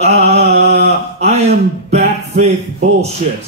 Uh, I am Batfaith Bolshet.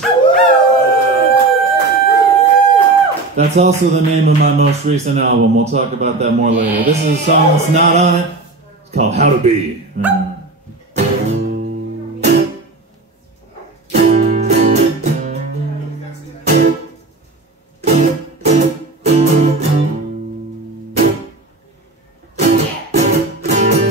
That's also the name of my most recent album. We'll talk about that more later. This is a song that's not on it. It's called How to Be. Mm.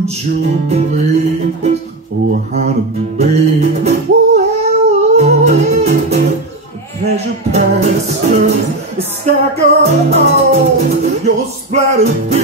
Would you believe? Oh, how to be? Pleasure pastors, a stack of holes. Your splattered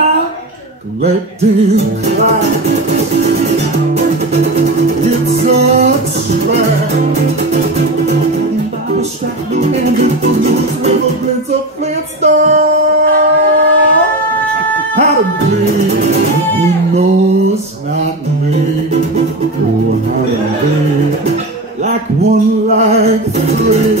like three.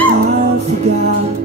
I forgot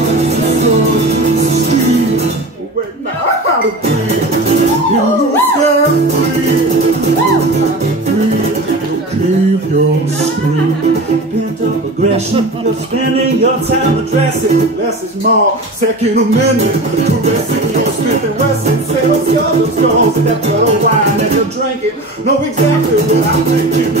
You're spending your time addressing less is more. Second Amendment. Caressing your Smith and Wesson. Sales your skulls and that blood wine that you're drinking. Know exactly what I'm thinking.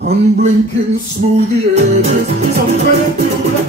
Unblinking, smooth edges. Some to the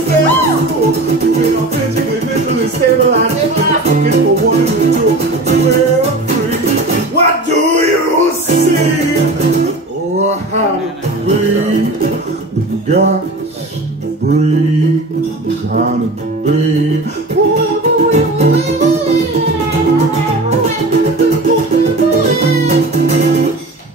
school. You been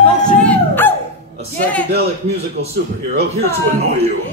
A psychedelic musical superhero here to annoy you. Uh,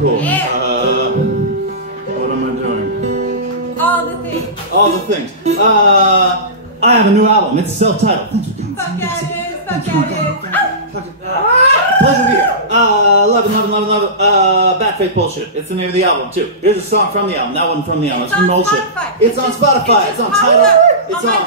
cool. Uh, what am I doing? All the things. All the things. Uh, I have a new album. It's self-titled. Fuck at it. Fuck at it. Pleasure to be here. Uh, love it, love it, love it, love it. Uh, Batfaith Bolshet. It's the name of the album, too. Here's a song from the album. That one from the album. It's, It's from on old. Spotify. It's on Spotify. It's on Tidal. It's on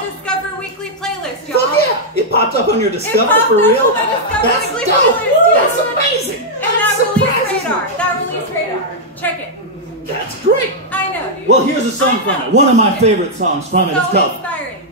yeah! It popped up on your Discover for real? Discover That's dope! That's amazing! And That that release me. radar. That release radar. Check it. That's great! I know, dude. Well, here's a song from it. One of my favorite songs from it. It's So called inspiring.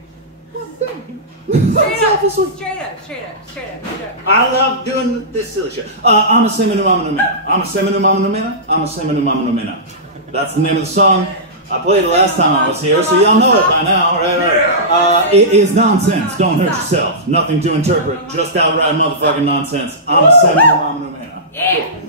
Straight up, straight up, straight up, straight up, straight up. I love doing this silly shit. Uh, I'm a seminu mama numina. I'm a seminu mama numina. I'm a seminu mama. That's the name of the song. I played it last time I was here, so y'all know it by now, right? right. Uh, it is nonsense. Don't hurt yourself. Nothing to interpret. Just outright motherfucking nonsense. I'm a seminu mama numina. Yeah.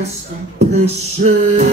rest in patience.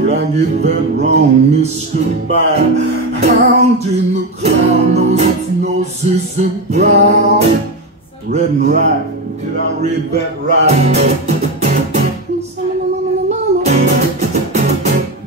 Did I get that wrong, Mr. Bad? Hound in the crowd knows its nose isn't brown. Red and right, did I read that right?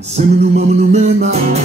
Siminu mama no mena. Go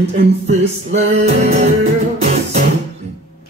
Faint and faceless.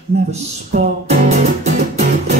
Never spoke.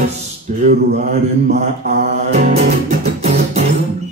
Stared right in my eyes.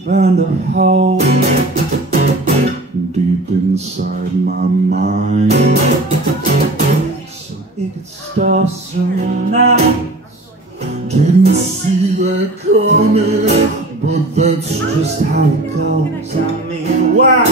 Burned a hole. Deep inside my mind. So it could stop soon now. Didn't see that coming, but that's just how it Goes. I mean, why?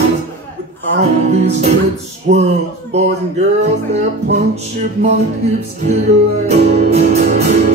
All these dead squirrels, boys and girls, they're punk chipmunk hips giggling.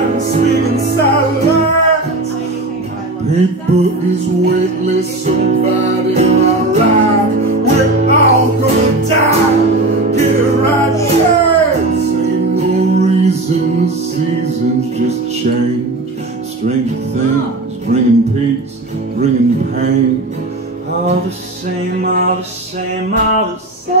The same, all the same, all the same.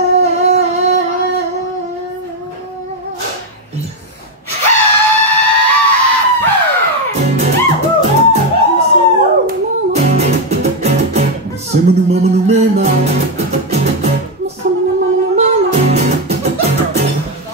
Siminu mama no mena.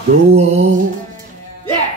Go on. Yeah.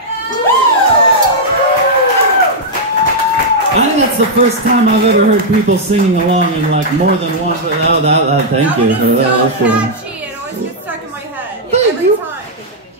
I think that's the first time I've ever heard people singing along in like more than one. Oh, that, that, thank you for that. so catchy. It always gets stuck in my head. Every time.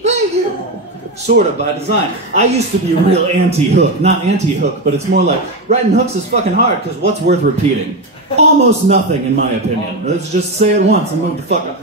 Thank you. Sort of by design. I used to be real anti-hook, not anti-hook, but it's more like writing hooks is fucking hard because what's worth repeating? Almost nothing, in my opinion. Let's just say it once and move the fuck up.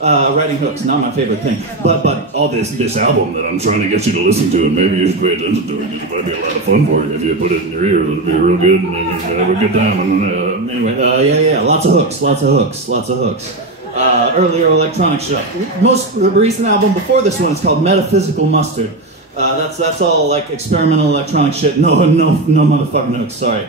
Uh, writing hooks not my favorite thing, but but all this this album that I'm trying to get you to listen to, and maybe you should pay attention to it. It might be a lot of fun for you if you put it in your ears. It'll be real good, and you can have a good time. And, uh, anyway, uh, yeah, yeah, lots of hooks, lots of hooks, lots of hooks uh, earlier electronic stuff. Most the recent album before this one is called Metaphysical Mustard. Uh, that's that's all like experimental electronic shit. No, no, no motherfucking hooks. Sorry,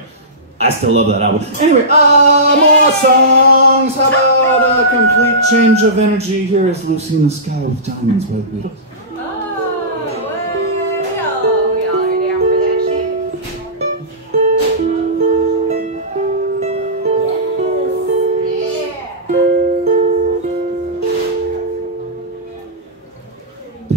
I still love that album. Anyway, uh, more songs. How about a complete change of energy? Here is Lucy in the Sky with Diamonds by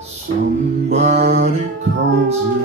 Somebody calls you,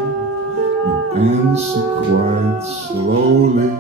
you answer quite slowly.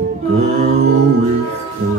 The girl with the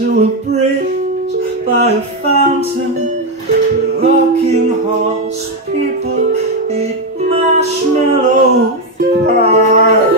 to a bridge by a fountain. Rocking horse people eat marshmallow pie.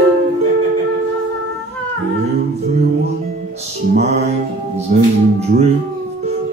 Everyone smiles as you drift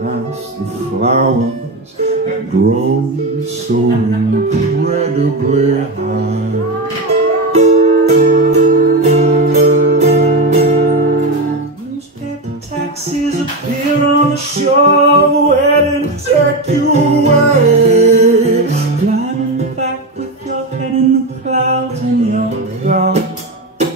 past the flowers that grow so incredibly.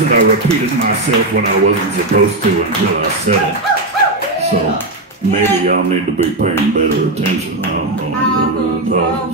That I repeated myself when I wasn't supposed to until I said it. So maybe y'all need to be paying better attention. I don't.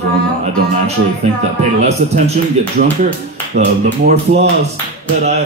I don't actually think that pay less attention, get drunker, uh, the more flaws that I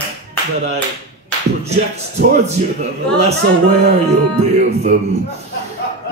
that I project towards you, the less aware you'll be of them.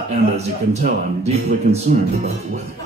And as you can tell, I'm deeply concerned about whether you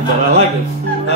happened either but I like it. Uh,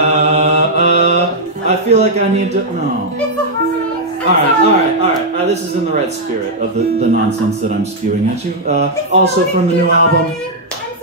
uh, I feel like I need to. No. It's a harmony. All right, all right, all right. Uh, this is in the right spirit of the, the nonsense that I'm spewing at you. Uh, also from the new album.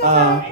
Uh.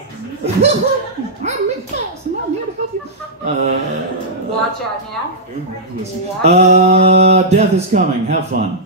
Uh, Watch out now. uh, death is coming. Have fun.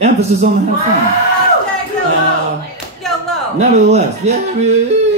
Emphasis on the have fun. Uh, low. Go low. Nevertheless, yeah.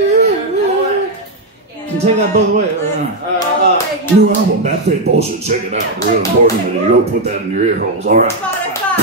You can take that both ways. Uh, uh, new album, Batfaith Bolshet. Check it out. Real important that you go put that in your ear holes. All right. Spotify.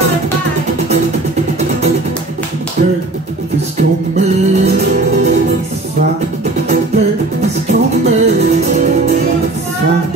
Spotify. Death is coming. Fine. Death is coming. Fine.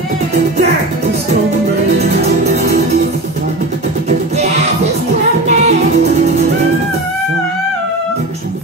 Death is coming.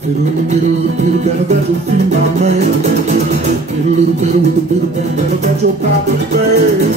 Fiddle in the middle, a little better that little better with a bit of band, better that your papa babe.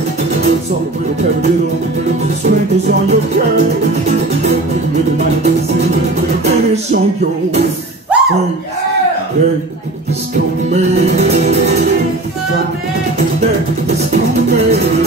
So little pepper, little sprinkles on your cake. Little little little bit of finish on your face. Death is coming. Death is coming.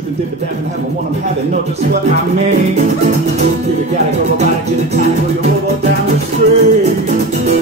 Coming. Slipping, tripping, dipping, dapping, having one I'm having, know just what I mean. It, gotta go, body, get it, time, go, you roll down the street.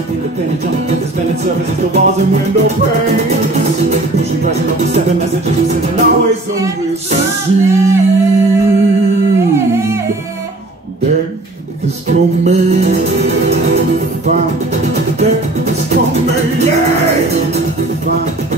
Independent, jump, suspended services, the walls and window panes. Pushing, pressing over seven messages, we sending always unreceived. Death is coming. Fine. Death is coming, yeah. Fine.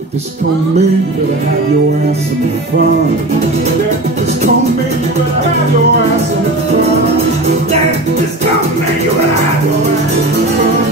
Death is coming, you better have your ass in the front. Death is coming, you better have your ass in the front. Death is coming, you better have your ass in the front.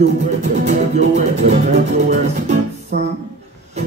Better have your ass, better have your ass in the front.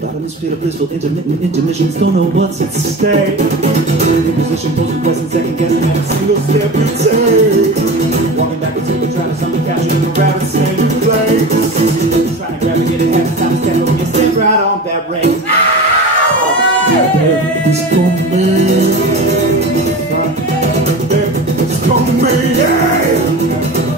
Bottomless pit of blissful intermittent intermissions, don't know what's at stake. In position, posing, pressing, second guessing, and a single step you take. Walking back and taking, trying to something capture the rabbit stand in place.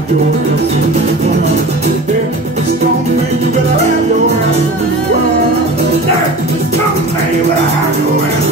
Have your ass in the coming, you better have your ass in the is coming, you better have your ass.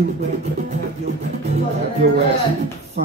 Have your, ass, have your ass.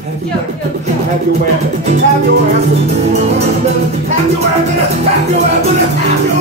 Have your, ass, have your ass, have your ass in the front. Have your ass, have your ass, have your ass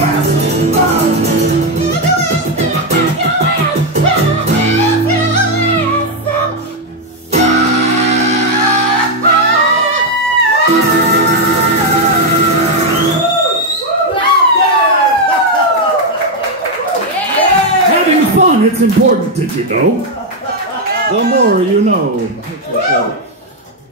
more you know.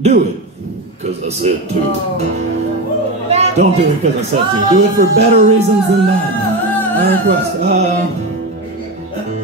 Do it, because I said to. Don't do it because I said to. Do it for better reasons than that. I request. Uh,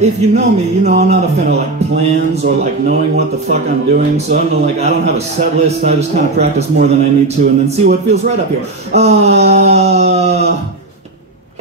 if you know me, you know I'm not a fan of like plans or like knowing what the fuck I'm doing. So I'm like I don't have a set list. I just kind of practice more than I need to, and then see what feels right up here. Uh,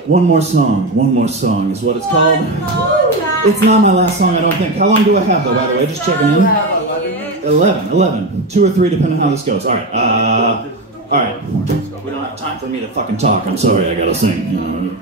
one more song. One more song is what it's called. It's not my last song, I don't think. How long do I have though? By the way, just checking in. 11, 11. Two or three, depending on how this goes. All right. Uh, all right. We don't have time for me to fucking talk. I'm sorry. I gotta sing. You know.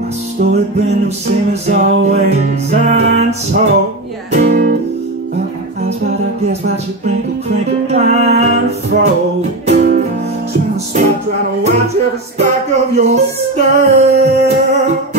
My story brand new, same as always. Untold. Yeah. Eyes wide, I guess, watch it crinkle, crinkle, blindfold. Trying to stop, trying to watch every spark of your stare.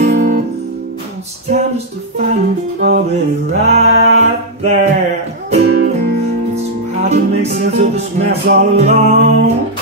Time just to find you already right there. It's too hard to make sense of this mess all alone.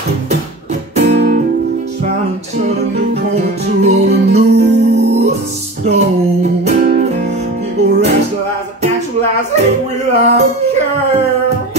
Trying to turn a new corner to a new stone. People rationalize and actualize hate without care.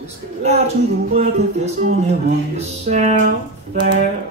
Just out to the world that there's only one yourself there.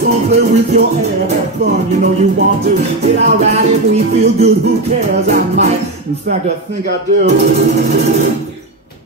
Don't play with your air. Have fun, you know you want to. Get alright if we feel good, who cares? I might. In fact, I think I do.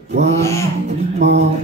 One more,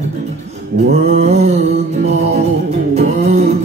one more, one more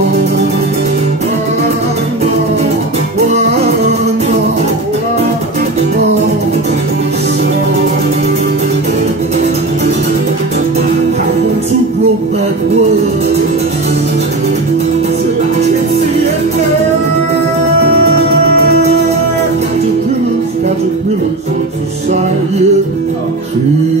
of society.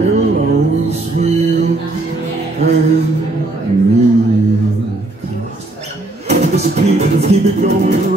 Hello, sweet and real. Let's keep, let's keep it going.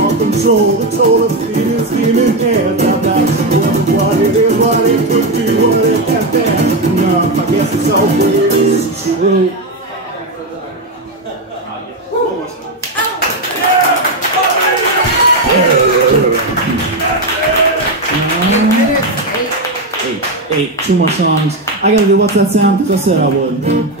Eight, eight, two more songs. I gotta do what's that sound? Because I said I would.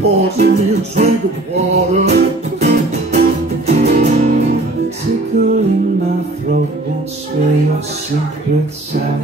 Give me a drink of water. Tickle in my throat, won't spare your secrets out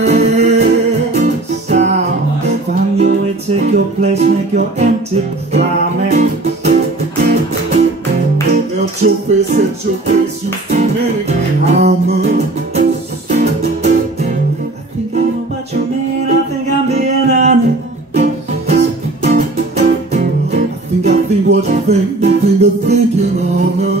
what you think, of thinking on her.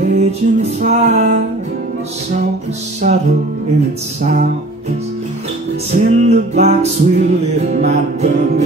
Raging fire, so subtle in its sounds. The tinderbox will it might burn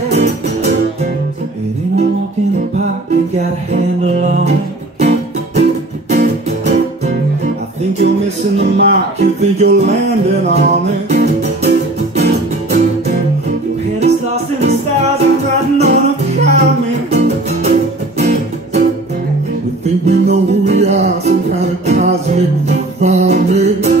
If you found me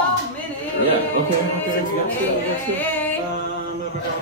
the. Yeah. Okay. Okay. We got still. We got still. Um,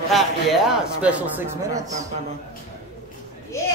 Ha, yeah, special six minutes.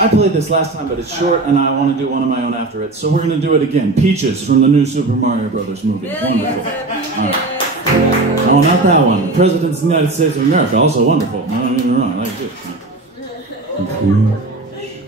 I played this last time, but it's short, and I want to do one of my own after it. So we're going to do it again. Peaches from the new Super Mario Brothers movie. Wonderful. All right. Oh, not that one. Presidents of the United States of America, also wonderful. No, don't get me wrong. I like it.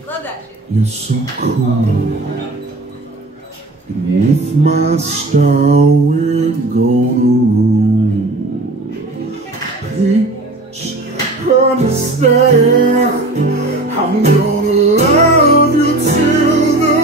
Love that shit. You're so cool. With my star, we're gonna rule. Please understand, I'm gonna love you till the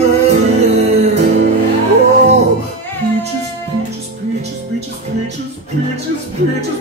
veil. Oh, peaches, peaches, peaches, peaches, peaches, peaches, peaches.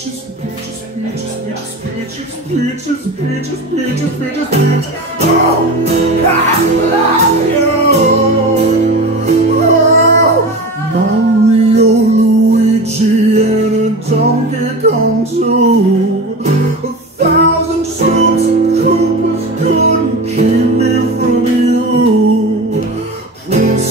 Peaches, peaches, peaches, peaches, peaches, peaches, peaches, peaches, peaches, peaches. Oh, I love you.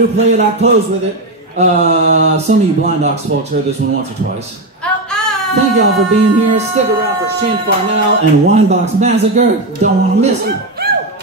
Do play it, I close with it. Uh, some of you Blind Ox folks heard this one once or twice. Oh, oh. Thank y'all for being here. Stick around for Shin Farnell and Winebox Massacre. Don't want to miss it.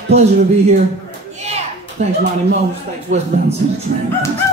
Pleasure to be here. Yeah. Thanks, Mighty Moe's. Thanks, Westbound City Train. Thanks,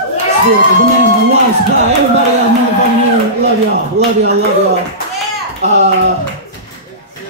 Spirit of the Man from Water Supply. Everybody else motherfucking here. Love y'all. Love y'all. Love y'all. Yeah. Uh,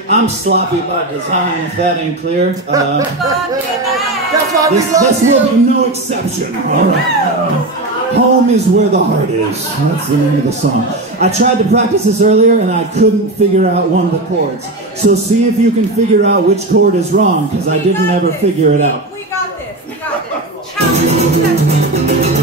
I'm sloppy by design, if that ain't clear. Uh, Fuck me, man. That's why we this, this will be no exception. All right. Home is where the heart is. That's the name of the song. I tried to practice this earlier and I couldn't figure out one of the chords. So see if you can figure out which chord is wrong, because I didn't ever figure it out. We got this. We got this.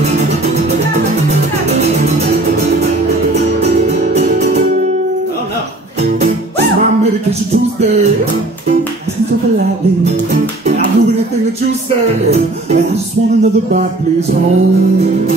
It's a Tuesday. Asking so politely. And I'll do anything that you say. And I just want another bite, please. Home.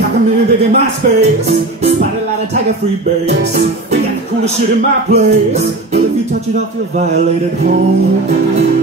Copy me, baby, my space. Spot a lot of tiger free bass. They got the coolest shit in my place. But if you touch it, I'll feel violated home.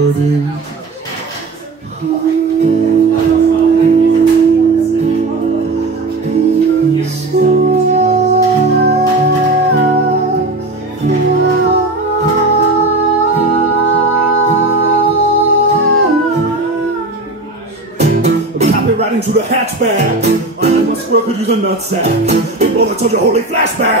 Copywriting to the hatchback. I my squirrel could use a nutsack. They both told you holy flashback.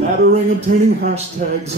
Battering, obtaining hashtags.